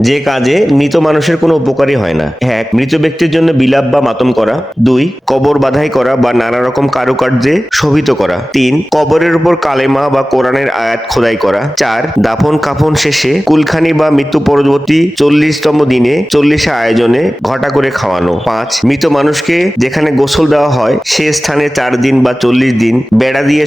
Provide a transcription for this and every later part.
যে কাজে মৃত মানুষের কোনো উপকারই হয় না। এক, মৃত ব্যক্তির জন্য বিলাপ বা মাতম করা। দুই, কবর বাধাই করা বা নানা রকম কারুকার্যে শোভিত করা। তিন, কবরের উপর কালেমা বা কোরআনের আয়াত খোদাই করা। চার, দাফন কাফন শেষে কুলখানি বা মৃত্যু পরবর্তী চল্লিশতম দিনে চল্লিশে আয়োজনে ঘটা করে খাওয়ানো। পাঁচ, মৃত মানুষকে যেখানে গোসল দেওয়া হয়, সে স্থানে চার দিন বা চল্লিশ দিন বেড়া দিয়ে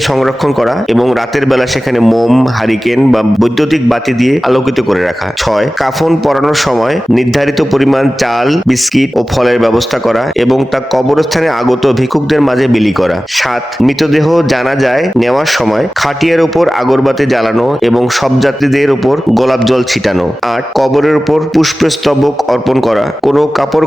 সংরক্ষণ করা এবং রাতের বেলা সেখানে মোম, হারিকেন বা বৈদ্যুতিক বাতি দিয়ে আলোকিত করে রাখা। ছয়, কাফন পরানোর সময় নির্ধারিত পরিমাণ চাল, বিস্কিট ও ফলের ব্যবস্থা করা এবং তা কবরস্থানে আগত ভিক্ষুকদের মাঝে বিলি করা। সাত, মৃতদেহ জানা যায় নেওয়ার সময় খাটিয়ার উপর আগরবাতি জ্বালানো এবং সব যাত্রীদের উপর গোলাপ জল ছিটানো। আট, কবরের উপর পুষ্পস্তবক অর্পণ করা। কোনো কাপড়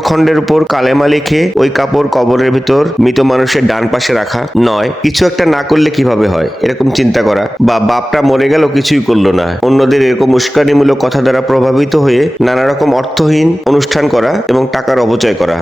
খণ্ডের উপর কালেমা লিখে ওই কাপড় কবরের ভিতর মৃত মানুষের ডান পাশে রাখা। নয়, কিছু একটা না করলে কীভাবে হয়? এরকম চিন্তা করা। বা বাপটা মরে গেল, কিছুই করল না। অন্যদের এরকম উস্কানিমূলক কথা দ্বারা প্রভাবিত হয়ে নানা রকম অর্থহীন অনুষ্ঠান করা এবং টাকার অপচয় করা।